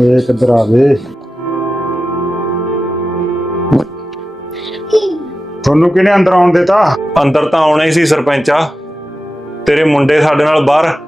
ਇਹ ਕਿੱਧਰ ਆਵੇ ਤੁਹਾਨੂੰ ਕਿਹਨੇ ਅੰਦਰ ਆਉਣ ਦਿੱਤਾ? ਅੰਦਰ ਤਾਂ ਆਉਣਾ ਹੀ ਸੀ ਸਰਪੰਚਾ ਤੇਰੇ ਮੁੰਡੇ ਸਾਡੇ ਨਾਲ ਬਾਹਰ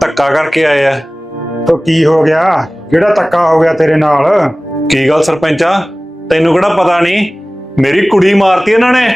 ਧੱਕਾ ਕਰਕੇ ਆਏ ਆ। ਤੋ ਕੀ ਹੋ ਗਿਆ? ਕਿਹੜਾ ਧੱਕਾ ਹੋ ਗਿਆ ਤੇਰੇ ਨਾਲ? ਕੀ ਗੱਲ ਸਰਪੰਚਾ ਤੈਨੂੰ ਕਿਹੜਾ ਪਤਾ ਨਹੀਂ? ਮੇਰੀ ਕੁੜੀ ਮਾਰਤੀ ਇਹਨਾਂ ਨੇ।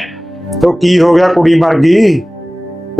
ਤੋ ਕੀ ਹੋ ਗਿਆ ਕੁੜੀ ਮਰ ਗਈ?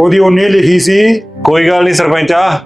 ਉਹਦੀ ਉਹਨੇ ਲਿਖੀ ਸੀ। ਕੋਈ ਗੱਲ ਨਹੀਂ ਸਰਪੰਚਾ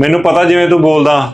ਮੈਨੂੰ ਪਤਾ ਜਿਵੇਂ ਤੂੰ ਬੋਲਦਾ।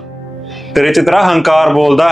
ਤੇਰੇ ਚ ਤੇਰਾ ਹੰਕਾਰ ਬੋਲਦਾ।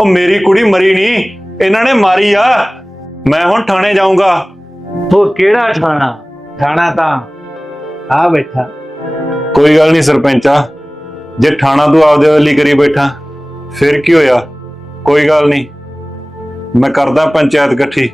ਉਹ ਮੇਰੀ ਕੁੜੀ ਮਰੀ ਨਹੀਂ ਇਹਨਾਂ ਨੇ ਮਾਰੀ ਆ। ਮੈਂ ਹੁਣ ਥਾਣੇ ਜਾਊਂਗਾ। ਉਹ ਕਿਹੜਾ ਠਾਣਾ ਠਾਣਾ ਤਾਂ ਆ ਬੈਠਾ। ਕੋਈ ਗੱਲ ਨਹੀਂ ਸਰਪੰਚਾ ਜੇ ਥਾਣਾ ਤੂੰ ਆਪਦੇ ਵੱਲੀ ਕਰੀ ਬੈਠਾ ਫਿਰ ਕੀ ਹੋਇਆ? ਕੋਈ ਗੱਲ ਨਹੀਂ ਮੈਂ ਕਰਦਾ ਪੰਚਾਇਤ ਇਕੱਠੀ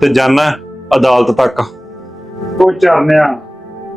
ਤੇ ਜਾਣਾ ਅਦਾਲਤ ਤੱਕ। ਉਹ ਚਰਨਿਆ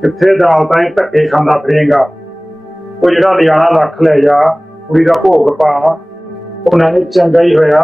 ਕਿੱਥੇ ਅਦਾਲਤਾਂ 'ਚ ਧੱਕੇ ਖਾਂਦਾ ਫਿਰੇਗਾ? ਉਹ ਜਿਹੜਾ ਲਿਆਣਾ ਲੱਖ ਲੈ ਜਾ ਕੁੜੀ ਦਾ ਭੋਗ ਪਾ ਉਹਨਾਂ ਨੇ ਚੰਗਾ ਹੀ ਹੋਇਆ।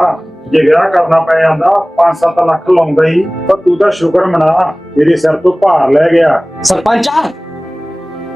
ਜੇ ਵਿਆਹ ਕਰਨਾ ਪੈ ਜਾਂਦਾ 5-7 ਲੱਖ ਲਾਉਂਦਾ ਹੀ ਪਰ ਤੂੰ ਤਾਂ ਸ਼ੁਕਰ ਮਨਾ ਤੇਰੇ ਸਿਰ ਤੋਂ ਭਾਰ ਲੈ ਗਿਆ। ਸਰਪੰਚਾ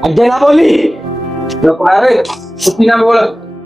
ਅੱਗੇ ਨਾ ਬੋਲੀ। ਲੋਕ ਮਾਰੇ ਸੁੱਤੀ ਨਾ ਬੋਲ।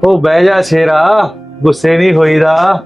ਉਹ ਬਹਿ ਜਾ ਸ਼ੇਰਾ ਗੁੱਸੇ ਨਹੀਂ ਹੋਈਦਾ।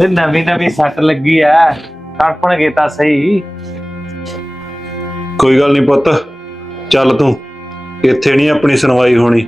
ਇਹ ਨਵੀਂ ਨਵੀਂ ਸੱਟ ਲੱਗੀ ਐ ਤੜਪਣਗੇ ਤਾਂ ਸਹੀ। ਕੋਈ ਗੱਲ ਨਹੀਂ ਪੁੱਤ ਚੱਲ ਤੂੰ। ਇੱਥੇ ਨਹੀਂ ਆਪਣੀ ਸੁਣਵਾਈ ਹੋਣੀ।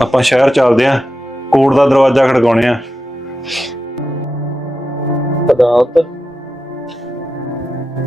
ਆਪਾਂ ਸ਼ਹਿਰ ਚੱਲਦੇ ਆਂ। ਕੋਰਟ ਦਾ ਦਰਵਾਜ਼ਾ ਖੜਕਾਉਣੇ ਆ। ਅਦਾਲਤ।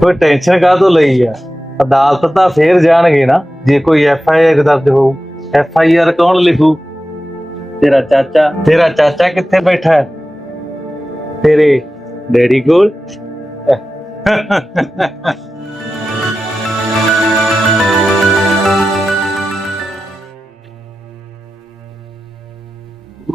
ਕੋਈ ਟੈਨਸ਼ਨ ਕਾਹਤੋਂ ਲਈ ਆ? ਅਦਾਲਤ ਤਾਂ ਫੇਰ ਜਾਣਗੇ ਨਾ, ਜੇ ਕੋਈ ਐਫ ਆਈ ਆਰ ਦਰਜ ਹੋਊ। ਐਫ ਆਈ ਆਰ ਕੌਣ ਲਿਖੂ? ਤੇਰਾ ਚਾਚਾ। ਤੇਰਾ ਚਾਚਾ ਕਿੱਥੇ ਬੈਠਾ ਹੈ? ਤੇਰੇ ਡੈਡੀ ਕੋਲ?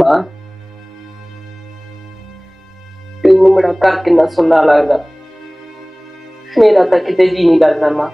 ਮਾਂ। ਤੈਨੂੰ ਮੇਰਾ ਘਰ ਕਿੰਨਾ ਸੁੰਨਾ ਲੱਗਦਾ। ਮੇਰਾ ਤਾਂ ਕਿਤੇ ਜੀ ਨਹੀਂ ਕਰਦਾ ਮਾਂ।